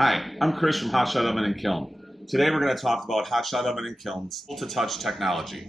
Hi, I'm Chris from Hot Shot Oven and Kiln. Today we're going to talk about Hot Shot Oven and Kiln's cool to touch technology.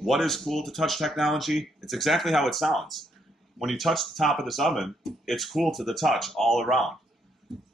What is cool to touch technology? It's exactly how it sounds. When you touch the top of this oven, it's cool to the touch all around.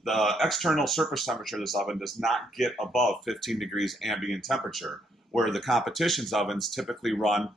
The external surface temperature of this oven does not get above 15 degrees ambient temperature, where the competition's ovens typically run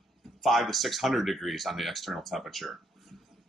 5 to 600 degrees on the external temperature.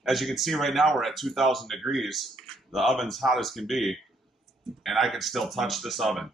As you can see right now, we're at 2000 degrees. The oven's hot as can be, and I can still touch this oven.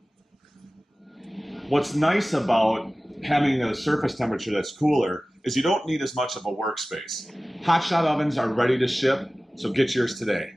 What's nice about having a surface temperature that's cooler is you don't need as much of a workspace. Hot shot ovens are ready to ship, so get yours today.